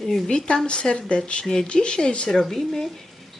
Witam serdecznie. Dzisiaj zrobimy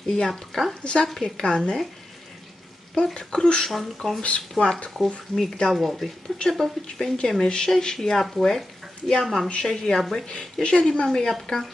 jabłka zapiekane pod kruszonką z płatków migdałowych. Potrzebować będziemy 6 jabłek. Ja mam 6 jabłek. Jeżeli mamy jabłka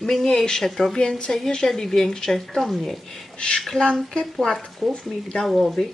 mniejsze, to więcej. Jeżeli większe, to mniej. Szklankę płatków migdałowych.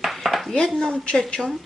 Jedną trzecią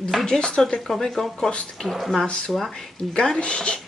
20-dekowego kostki masła, garść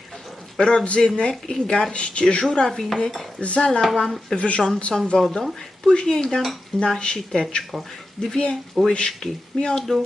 rodzynek i garść żurawiny zalałam wrzącą wodą. Później dam na siteczko dwie łyżki miodu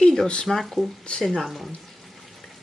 i do smaku cynamon.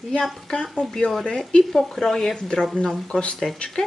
Jabłka obiorę i pokroję w drobną kosteczkę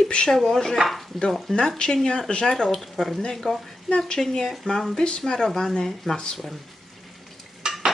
i przełożę do naczynia żaroodpornego. Naczynie mam wysmarowane masłem.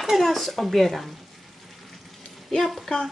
Teraz obieram jabłka,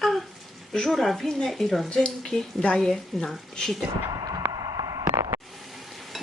a żurawinę i rodzynki daję na siteczkę.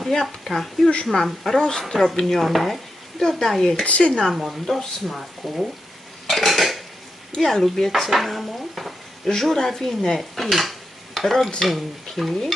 Jabłka już mam rozdrobnione. Dodaję cynamon do smaku. Ja lubię cynamon. Żurawinę i rodzynki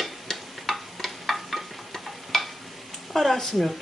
oraz miód.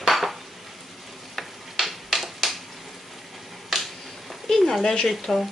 I należy to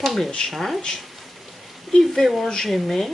pomieszać i wyłożymy.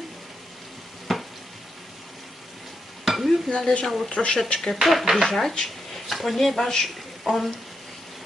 Miód należało troszeczkę podgrzać, ponieważ on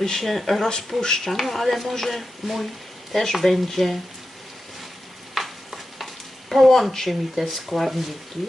się rozpuszcza, no ale może mój też będzie połączy mi te składniki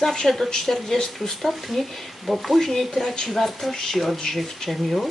zawsze do 40 stopni, bo później traci wartości odżywcze miód.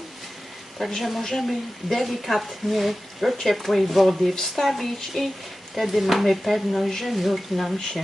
Także możemy delikatnie do ciepłej wody wstawić i wtedy mamy pewność, że miód nam się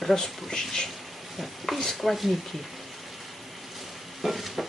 rozpuści. I składniki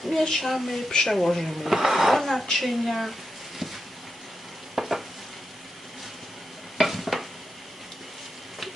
mieszamy, przełożymy do naczynia.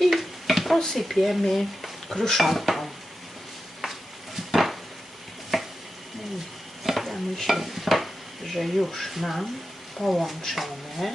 I posypiemy kruszonką. Że już mam połączone.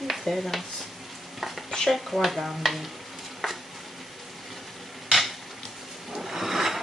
I teraz przekładamy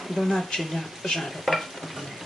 do naczynia żaroodpornego.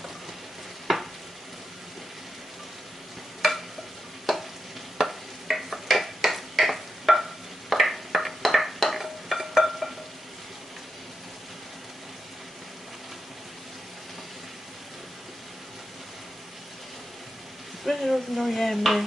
Wyrównujemy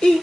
i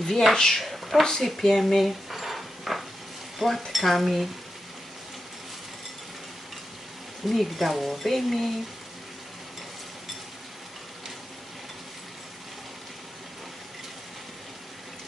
wierzch posypiemy płatkami migdałowymi.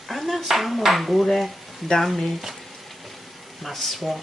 A na samą górę damy masło.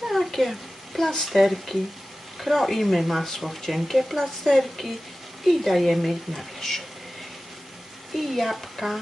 Takie plasterki. Kroimy masło w cienkie plasterki i dajemy na wierzch. I jabłka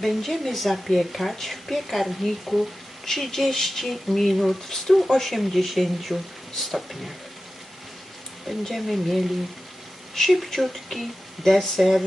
będziemy zapiekać w piekarniku 30 minut w 180 stopniach. Będziemy mieli szybciutki deser.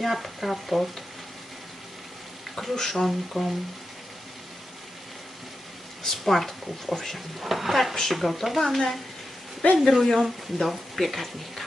Jabłka pod kruszonką z płatków owsianych. Tak przygotowane wędrują do piekarnika.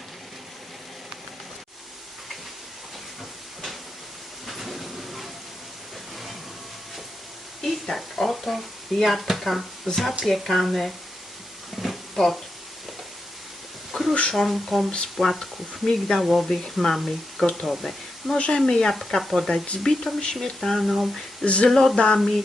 I tak oto jabłka zapiekane pod kruszonką z płatków migdałowych mamy gotowe. Możemy jabłka podać z bitą śmietaną, z lodami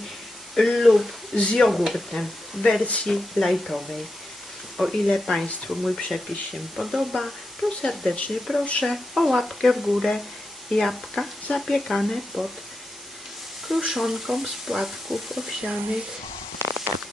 lub z jogurtem w wersji lightowej. O ile Państwu mój przepis się podoba, to serdecznie proszę o łapkę w górę jabłka zapiekane pod kruszonką z płatków owsianych.